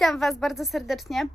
Witam Was bardzo serdecznie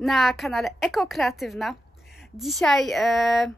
na kanale Eko Kreatywna. Dzisiaj e,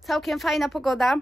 całkiem fajna pogoda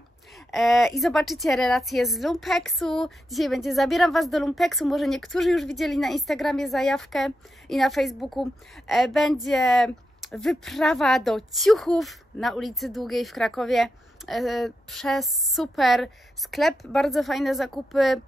e, i zobaczycie relacje z Lumpeksu. Dzisiaj będzie Zabieram Was do Lumpeksu. Może niektórzy już widzieli na Instagramie zajawkę i na Facebooku. E, będzie wyprawa do Ciuchów na ulicy Długiej w Krakowie e, przez super sklep, bardzo fajne zakupy,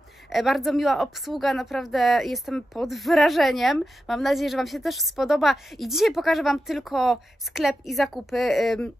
bardzo miła obsługa, naprawdę jestem pod wrażeniem. Mam nadzieję, że Wam się też spodoba i dzisiaj pokażę Wam tylko sklep i zakupy,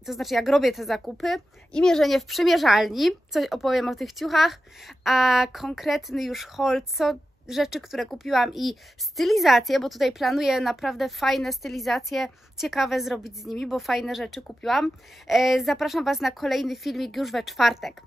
to znaczy jak robię te zakupy i mierzenie w przymierzalni, coś opowiem o tych ciuchach, a konkretny już haul, co rzeczy, które kupiłam i stylizację, bo tutaj planuję naprawdę fajne stylizacje, ciekawe zrobić z nimi, bo fajne rzeczy kupiłam. E, zapraszam Was na kolejny filmik już we czwartek.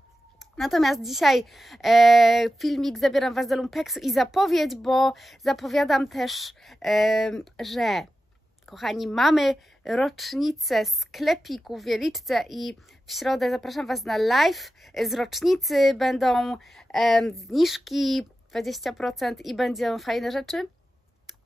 Natomiast dzisiaj e, filmik zabieram Was do Lumpeksu i zapowiedź, bo zapowiadam też, e, że kochani, mamy rocznicę sklepiku w Wieliczce i w środę zapraszam Was na live z rocznicy. Będą e, zniżki 20% i będą fajne rzeczy.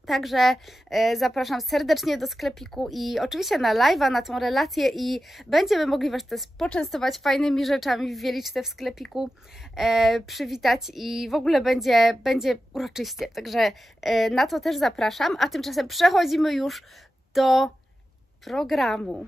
Także e, zapraszam serdecznie do sklepiku i oczywiście na live'a, na tą relację i będziemy mogli Was też poczęstować fajnymi rzeczami w Wieliczce w sklepiku, e, przywitać i w ogóle będzie, będzie uroczyście. Także e, na to też zapraszam, a tymczasem przechodzimy już do programu.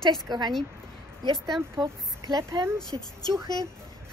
Cześć kochani, jestem pod sklepem sieci Ciuchy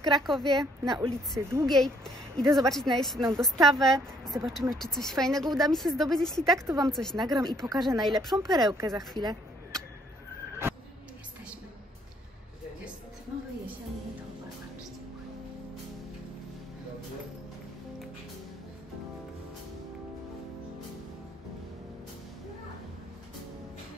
w Krakowie na ulicy Długiej. Idę zobaczyć na jesienną dostawę. Zobaczymy, czy coś fajnego uda mi się zdobyć. Jeśli tak, to Wam coś nagram i pokażę najlepszą perełkę za chwilę.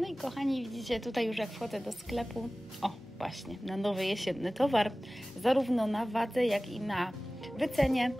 No i kochani, widzicie tutaj już jak wchodzę do sklepu, o właśnie, na nowy jesienny towar, zarówno na wadze, jak i na wycenie.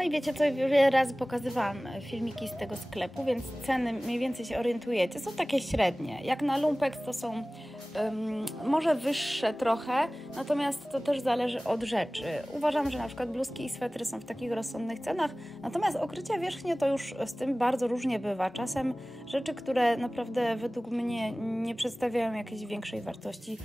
No i wiecie co, wiele razy pokazywałam filmiki z tego sklepu, więc ceny mniej więcej się orientujecie. Są takie średnie. Jak na Lumpex to są um, może wyższe trochę, natomiast to też zależy od rzeczy. Uważam, że na przykład bluzki i swetry są w takich rozsądnych cenach, natomiast okrycia wierzchnie to już z tym bardzo różnie bywa. Czasem rzeczy, które naprawdę według mnie nie przedstawiają jakiejś większej wartości,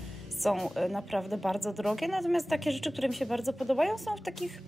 są naprawdę bardzo drogie, natomiast takie rzeczy, które mi się bardzo podobają, są w takich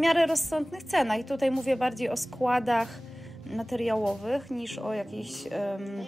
miarę rozsądnych cenach. I tutaj mówię bardziej o składach materiałowych niż o jakichś um,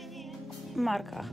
markach.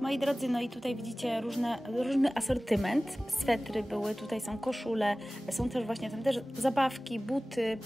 Moi drodzy, no i tutaj widzicie różne, różny asortyment. Swetry były, tutaj są koszule, są też właśnie tam też zabawki, buty,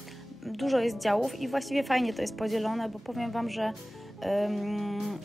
dużo jest działów i właściwie fajnie to jest podzielone, bo powiem Wam, że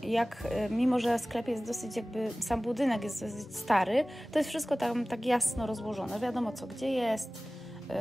jak mimo, że sklep jest dosyć jakby, sam budynek jest dosyć stary, to jest wszystko tam tak jasno rozłożone, wiadomo co gdzie jest.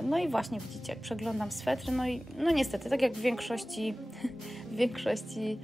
No i właśnie widzicie, jak przeglądam swetry, no i no niestety, tak jak w większości, w większości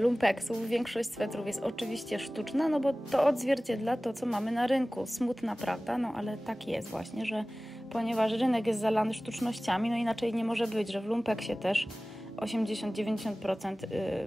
lumpeksów, większość swetrów jest oczywiście sztuczna, no bo to odzwierciedla to, co mamy na rynku. Smutna prawda, no ale tak jest właśnie, że ponieważ rynek jest zalany sztucznościami, no inaczej nie może być, że w lumpeksie też 80-90%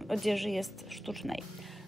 odzieży jest sztucznej.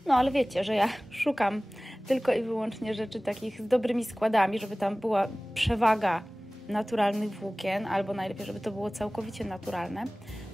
No ale wiecie, że ja szukam tylko i wyłącznie rzeczy takich z dobrymi składami, żeby tam była przewaga naturalnych włókien, albo najlepiej, żeby to było całkowicie naturalne.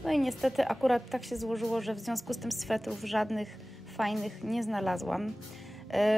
No i niestety akurat tak się złożyło, że w związku z tym swetrów żadnych fajnych nie znalazłam,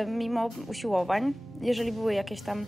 mimo usiłowań. Jeżeli były jakieś tam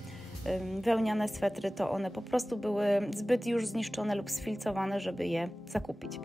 wełniane swetry, to one po prostu były zbyt już zniszczone lub sfilcowane, żeby je zakupić.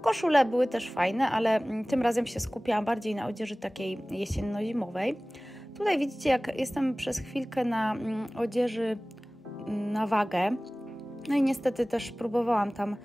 Koszule były też fajne, ale mm, tym razem się skupiałam bardziej na odzieży takiej jesienno-zimowej. Tutaj widzicie, jak jestem przez chwilkę na mm, odzieży mm, na wagę. No i niestety też próbowałam tam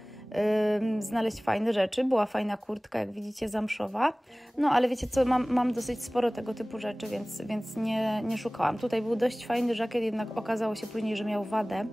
znaleźć fajne rzeczy. Była fajna kurtka, jak widzicie, zamszowa. No ale wiecie co, mam, mam dosyć sporo tego typu rzeczy, więc, więc nie, nie szukałam. Tutaj był dość fajny żakiet, jednak okazało się później, że miał wadę,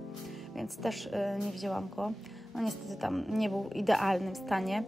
więc też yy, nie wzięłam go. No niestety tam nie był w idealnym stanie,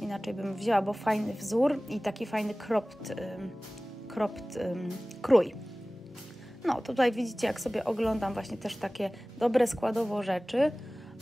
inaczej bym wzięła, bo fajny wzór i taki fajny cropped, cropped krój. No tutaj widzicie, jak sobie oglądam właśnie też takie dobre składowo rzeczy.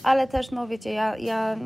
Ale też, no wiecie, ja, ja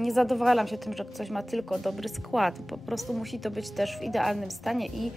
nie zadowalam się tym, że coś ma tylko dobry skład. Po prostu musi to być też w idealnym stanie i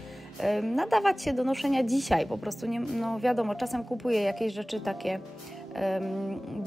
y, nadawać się do noszenia dzisiaj. Po prostu, nie, no wiadomo, czasem kupuję jakieś rzeczy takie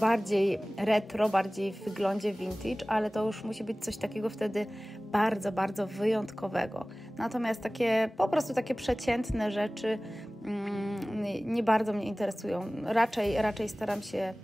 bardziej retro, bardziej w wyglądzie vintage, ale to już musi być coś takiego wtedy bardzo, bardzo wyjątkowego. Natomiast takie po prostu takie przeciętne rzeczy mm, nie bardzo mnie interesują. Raczej, raczej staram się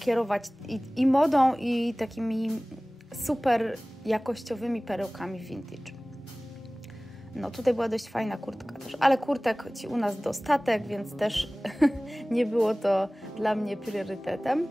kierować i, i modą, i takimi super jakościowymi perełkami vintage. No tutaj była dość fajna kurtka też, ale kurtek ci u nas dostatek, więc też nie było to dla mnie priorytetem.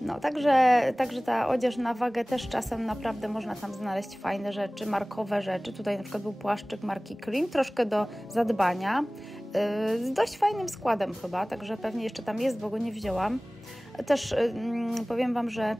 No, także, także ta odzież na wagę też czasem naprawdę można tam znaleźć fajne rzeczy, markowe rzeczy. Tutaj na przykład był płaszczyk marki Cream, troszkę do zadbania, yy, z dość fajnym składem chyba, także pewnie jeszcze tam jest, bo go nie wzięłam. Też yy, powiem Wam, że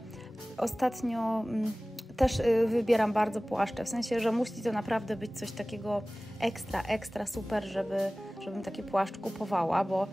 ostatnio yy, też y, wybieram bardzo płaszcze, w sensie, że musi to naprawdę być coś takiego ekstra, ekstra super, żeby, żebym taki płaszcz kupowała, bo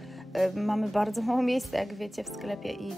y, mamy bardzo mało miejsca, jak wiecie, w sklepie i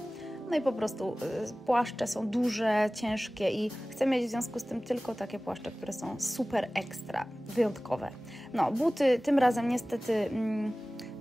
no i po prostu y, płaszcze są duże, ciężkie i chcę mieć w związku z tym tylko takie płaszcze, które są super ekstra, wyjątkowe. No, buty tym razem niestety, mm,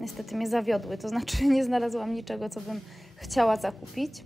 niestety mnie zawiodły, to znaczy nie znalazłam niczego, co bym chciała zakupić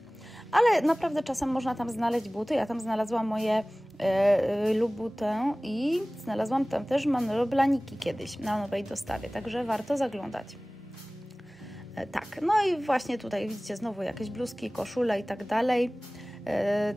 ale naprawdę czasem można tam znaleźć buty. Ja tam znalazłam moje e Lubutę i znalazłam tam też Manolo Blaniki kiedyś na nowej dostawie, także warto zaglądać. E, tak, no i właśnie tutaj widzicie znowu jakieś bluzki, koszule i tak dalej.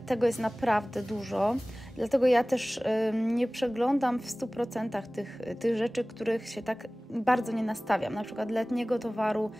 Tego jest naprawdę dużo. Dlatego ja też nie przeglądam w 100% tych, tych rzeczy, których się tak bardzo nie nastawiam. Na przykład letniego towaru,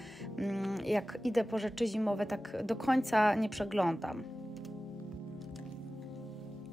jak idę po rzeczy zimowe, tak do końca nie przeglądam.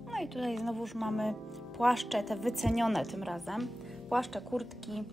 No i tutaj znowuż mamy płaszcze, te wycenione tym razem. Płaszcze, kurtki,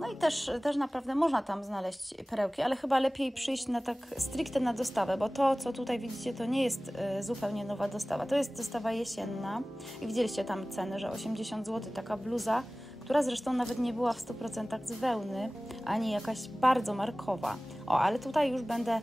no i też, też naprawdę można tam znaleźć perełki, ale chyba lepiej przyjść na tak stricte na dostawę, bo to, co tutaj widzicie, to nie jest y, zupełnie nowa dostawa. To jest dostawa jesienna i widzieliście tam ceny, że 80 zł taka bluza, która zresztą nawet nie była w 100% z wełny, ani jakaś bardzo markowa. O, ale tutaj już będę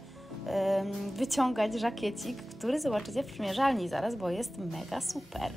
wyciągać żakiecik, który zobaczycie w przymierzalni zaraz, bo jest mega super.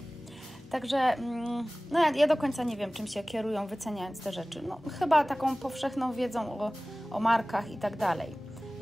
Także mm, no ja, ja, do końca nie wiem, czym się kierują, wyceniając te rzeczy. No, chyba taką powszechną wiedzą o, o markach i tak dalej.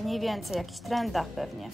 Mniej więcej, jakichś trendach pewnie.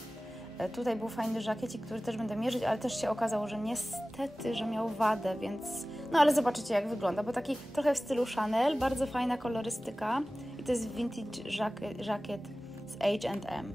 E, tutaj był fajny żakiecik, który też będę mierzyć, ale też się okazało, że niestety, że miał wadę, więc... No ale zobaczycie jak wygląda, bo taki trochę w stylu Chanel, bardzo fajna kolorystyka i to jest vintage żakiet z H&M.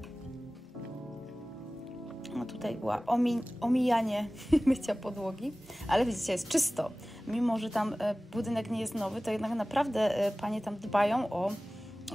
No tutaj była omi omijanie mycia podłogi, ale widzicie, jest czysto. Mimo, że tam e, budynek nie jest nowy, to jednak naprawdę e, panie tam dbają o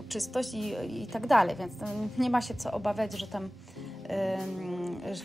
czystość i, i tak dalej, więc nie ma się co obawiać, że tam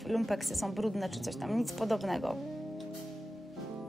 lumpeksy są brudne czy coś tam, nic podobnego.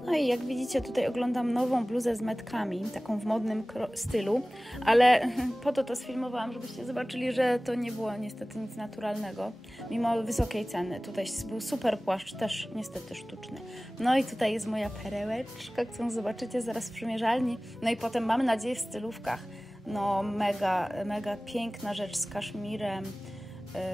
No i jak widzicie, tutaj oglądam nową bluzę z metkami, taką w modnym stylu, ale po to to sfilmowałam, żebyście zobaczyli, że to nie było niestety nic naturalnego, mimo wysokiej ceny. Tutaj był super płaszcz, też niestety sztuczny. No i tutaj jest moja perełeczka, którą zobaczycie zaraz w przymierzalni. No i potem mam nadzieję w stylówkach. No mega, mega piękna rzecz z kaszmirem,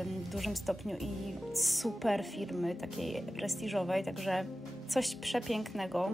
w dużym stopniu i super firmy, takiej prestiżowej, także coś przepięknego.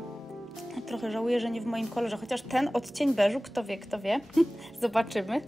Trochę żałuję, że nie w moim kolorze, chociaż ten odcień beżu, kto wie, kto wie, zobaczymy.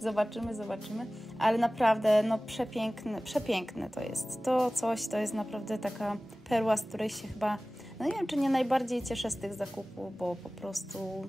Zobaczymy, zobaczymy, ale naprawdę no przepiękne, przepiękne to jest. To coś, to jest naprawdę taka perła, z której się chyba, no nie wiem, czy nie najbardziej cieszę z tych zakupów, bo po prostu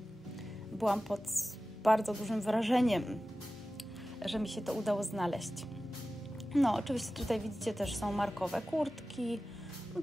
byłam pod bardzo dużym wrażeniem, że mi się to udało znaleźć. No, oczywiście tutaj widzicie też są markowe kurtki.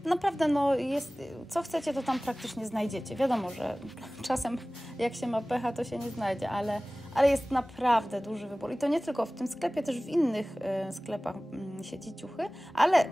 Naprawdę, no jest, co chcecie, to tam praktycznie znajdziecie. Wiadomo, że czasem jak się ma pecha, to się nie znajdzie, ale, ale jest naprawdę duży wybór. I to nie tylko w tym sklepie, też w innych y, sklepach y, sieci ciuchy, ale y,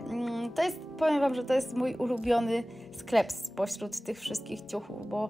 to jest, powiem Wam, że to jest mój ulubiony sklep spośród tych wszystkich ciuchów, bo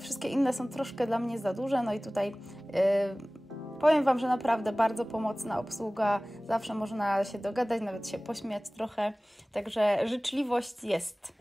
wszystkie inne są troszkę dla mnie za duże, no i tutaj y, Powiem Wam, że naprawdę bardzo pomocna obsługa, zawsze można się dogadać, nawet się pośmiać trochę, także życzliwość jest.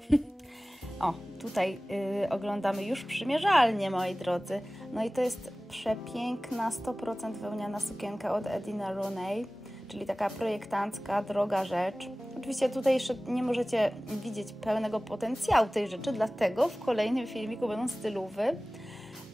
o, tutaj yy, oglądamy już przymierzalnie, moi drodzy. No i to jest przepiękna, 100% wełniana sukienka od Edina Roney, czyli taka projektancka, droga rzecz. Oczywiście tutaj jeszcze nie możecie widzieć pełnego potencjału tej rzeczy, dlatego w kolejnym filmiku będą stylowy.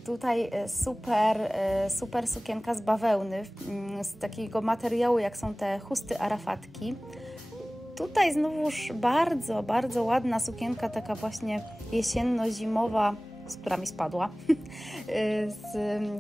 Tutaj e, super, e, super sukienka z bawełny, mm, z takiego materiału, jak są te chusty arafatki. Tutaj znowuż bardzo, bardzo ładna sukienka, taka właśnie jesienno-zimowa, z która mi spadła, z,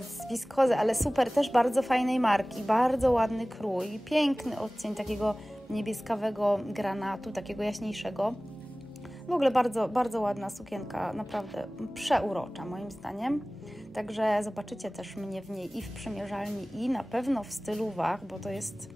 z wiskozy, ale super, też bardzo fajnej marki, bardzo ładny krój, piękny odcień takiego niebieskawego granatu, takiego jaśniejszego. W ogóle bardzo, bardzo ładna sukienka, naprawdę przeurocza moim zdaniem. Także zobaczycie też mnie w niej i w przymierzalni, i na pewno w stylówach, bo to jest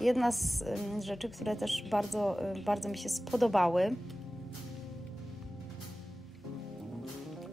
jedna z rzeczy, które też bardzo, bardzo mi się spodobały.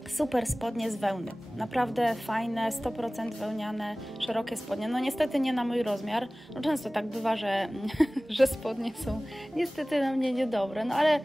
Super spodnie z wełny. Naprawdę fajne, 100% wełniane, szerokie spodnie. No niestety nie na mój rozmiar. No często tak bywa, że, że spodnie są niestety na mnie niedobre, no ale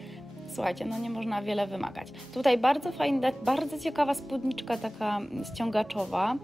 słuchajcie, no nie można wiele wymagać. Tutaj bardzo fajna, bardzo ciekawa spódniczka taka ściągaczowa,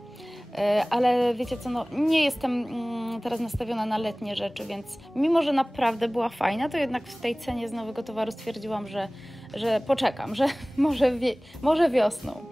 e, ale wiecie co, no nie jestem mm, teraz nastawiona na letnie rzeczy, więc mimo, że naprawdę była fajna, to jednak w tej cenie z nowego towaru stwierdziłam, że, że poczekam, że może, wie, może wiosną.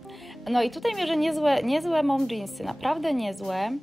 No i tutaj mierzę niezłe, niezłe mom jeansy, naprawdę niezłe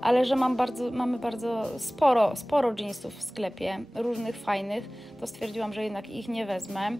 ale że mam bardzo, mamy bardzo sporo, sporo jeansów w sklepie, różnych fajnych, to stwierdziłam, że jednak ich nie wezmę.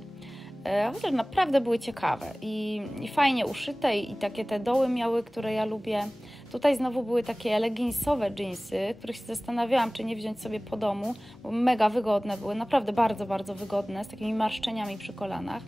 E, chociaż naprawdę były ciekawe i, i, fajnie uszyte i, takie te doły miały, które ja lubię. Tutaj znowu były takie leginsowe jeansy, których się zastanawiałam, czy nie wziąć sobie po domu, bo mega wygodne były, naprawdę bardzo, bardzo wygodne, z takimi marszczeniami przy kolanach.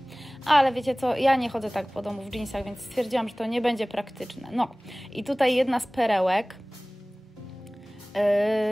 Ale wiecie co, ja nie chodzę tak po domu w jeansach, więc stwierdziłam, że to nie będzie praktyczne. No i tutaj jedna z perełek,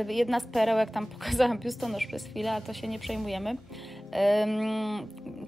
jedna z perełek, tam pokazałam biustonosz przez chwilę, ale to się nie przejmujemy.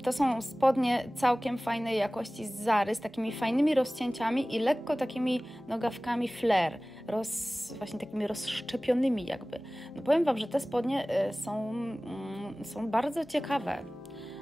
To są spodnie całkiem fajnej jakości z Zary, z takimi fajnymi rozcięciami i lekko takimi nogawkami flare, roz, właśnie takimi rozszczepionymi jakby. No powiem Wam, że te spodnie y, są, mm, są bardzo ciekawe.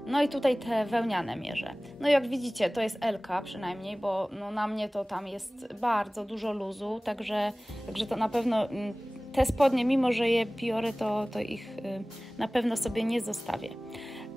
No i tutaj te wełniane mierze. No jak widzicie, to jest LK przynajmniej, bo no na mnie to tam jest bardzo dużo luzu, także, także to na pewno mm, te spodnie, mimo że je biorę, to, to ich y, na pewno sobie nie zostawię.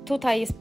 Tutaj jest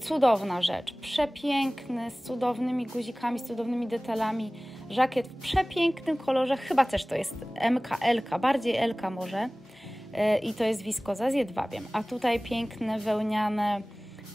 cudowna rzecz, przepiękny, z cudownymi guzikami, z cudownymi detalami. Żakiet w przepięknym kolorze, chyba też to jest MK, LK, bardziej LK może. Y, I to jest wiskoza z jedwabiem. A tutaj piękny, wełniany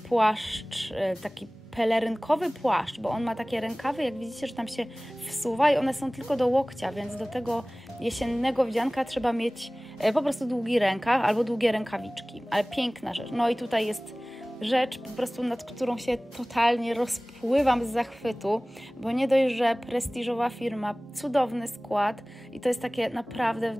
płaszcz, y, taki pelerynkowy płaszcz, bo on ma takie rękawy, jak widzicie, że tam się wsuwa i one są tylko do łokcia, więc do tego jesiennego wdzianka trzeba mieć e, po prostu długi rękaw albo długie rękawiczki, ale piękna rzecz. No i tutaj jest rzecz po prostu nad którą się totalnie rozpływam z zachwytu, bo nie dość, że prestiżowa firma, cudowny skład i to jest takie naprawdę w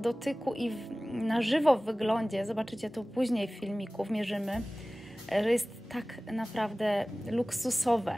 dotyku i w, na żywo w wyglądzie, zobaczycie to później w filmiku, mierzymy, że jest tak naprawdę luksusowe.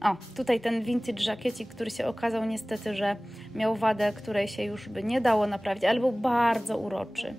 O, tutaj ten vintage żakiecik, który się okazał niestety, że miał wadę, której się już by nie dało naprawić, ale był bardzo uroczy.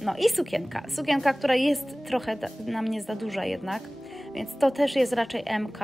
No i sukienka. Sukienka, która jest trochę na mnie za duża jednak, więc to też jest raczej MK.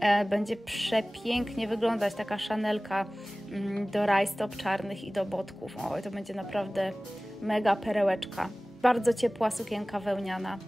E, będzie przepięknie wyglądać taka szanelka mm, do rajstop czarnych i do botków. O, to będzie naprawdę mega perełeczka. Bardzo ciepła sukienka wełniana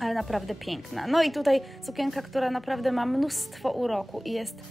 ale naprawdę piękna. No i tutaj sukienka, która naprawdę ma mnóstwo uroku i jest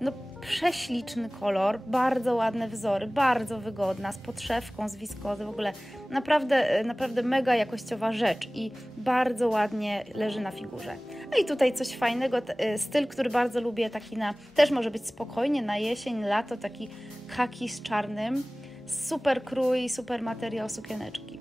no, prześliczny kolor, bardzo ładne wzory, bardzo wygodna, z podszewką, z wiskozy, w ogóle naprawdę, naprawdę mega jakościowa rzecz i bardzo ładnie leży na figurze. No i tutaj coś fajnego, y, styl, który bardzo lubię, taki na, też może być spokojnie na jesień, lato, taki kaki z czarnym, super krój, super materiał sukieneczki.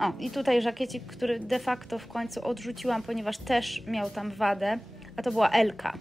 O, i tutaj żakiecik, który de facto w końcu odrzuciłam, ponieważ też miał tam wadę, a to była Elka.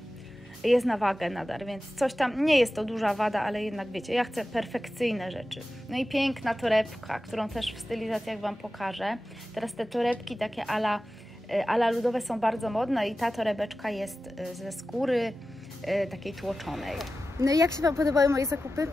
Jest na wagę nadal, więc coś tam, nie jest to duża wada, ale jednak wiecie, ja chcę perfekcyjne rzeczy. No i piękna torebka, którą też w stylizacjach Wam pokażę. Teraz te torebki takie ala, e, ala ludowe są bardzo modne i ta torebeczka jest e, ze skóry e, takiej tłoczonej. No i jak się Wam podobały moje zakupy?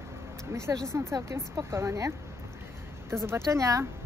Myślę, że są całkiem spoko, no nie? Do zobaczenia!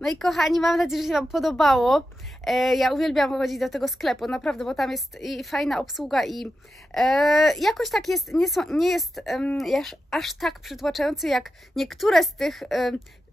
No i kochani, mam nadzieję, że się Wam podobało. E, ja uwielbiam chodzić do tego sklepu, naprawdę, bo tam jest i fajna obsługa i e, jakoś tak jest, nie, są, nie jest aż, aż tak przytłaczający jak niektóre z tych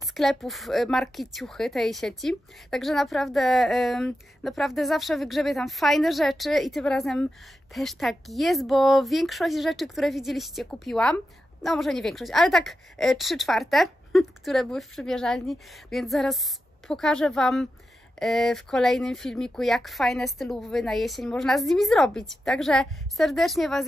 sklepów e, marki Ciuchy, tej sieci. Także naprawdę, em, naprawdę zawsze wygrzebię tam fajne rzeczy i tym razem też tak jest, bo większość rzeczy, które widzieliście, kupiłam. No może nie większość, ale tak e, trzy czwarte, które były w przymierzalni, więc zaraz pokażę Wam e, w kolejnym filmiku, jak fajne stylówy na jesień można z nimi zrobić. Także serdecznie Was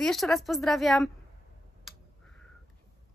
jeszcze raz pozdrawiam.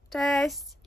Cześć!